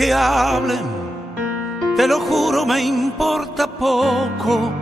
Que hablen, te lo juro, me importa poco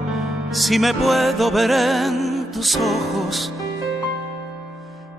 si me puedo ver en tus ojos,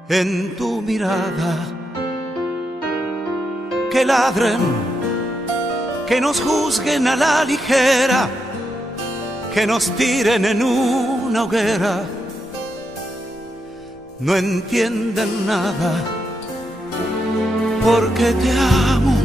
en tu mirada. Que ladren, que nos juzguen a la ligera, que nos tiren en una hoguera. No entienden nada porque te amo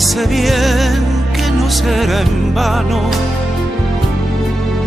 y sé bien que no será en vano,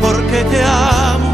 porque te amo,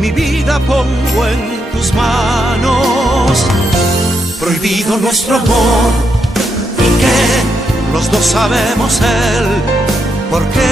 mi vida pongo en tus manos. Prohibido nuestro amor y que los dos sabemos él, porque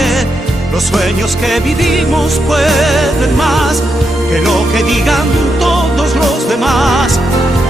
los sueños que vivimos pueden más que lo que digan todos los demás.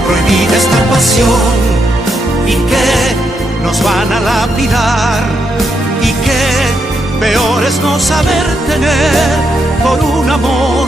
Prohibida esta pasión nos van a lapidar y que peor es no saber tener por un amor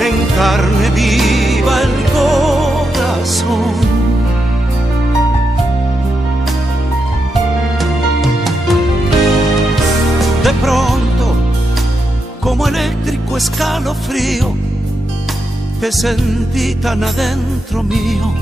en carne viva el corazón. De pronto, como eléctrico escalofrío, te sentí tan adentro mío,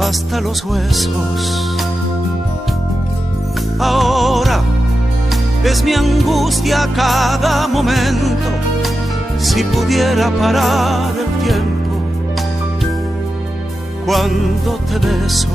hasta los huesos. Ahora es mi angustia cada momento, si pudiera parar el tiempo, cuando te beso,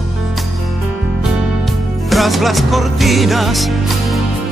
tras las cortinas,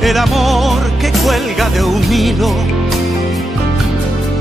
el amor que cuelga de un hilo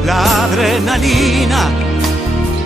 la adrenalina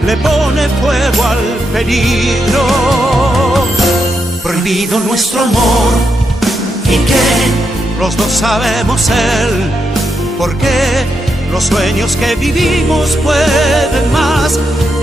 le pone fuego al peligro. Prohibido nuestro amor. Y que los dos sabemos él, porque los sueños que vivimos pueden más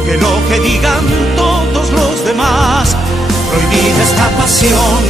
que lo que digan todos los demás. Prohibida esta pasión.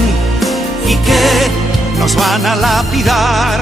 Y que nos van a lapidar.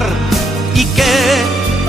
Y que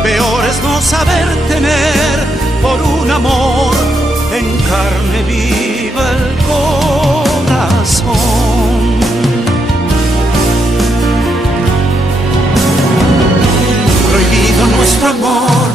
Peor es no saber tener por un amor en carne viva el corazón. Prohibido nuestro amor.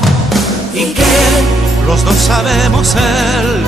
Y que los dos sabemos él,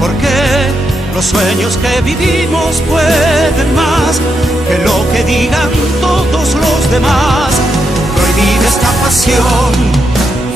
porque los sueños que vivimos pueden más que lo que digan todos los demás. Prohibida esta pasión.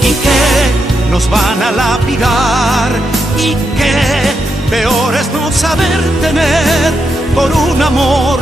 Y que nos van a lapidar y que peor es no saber tener por un amor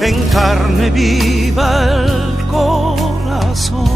en carne viva el corazón.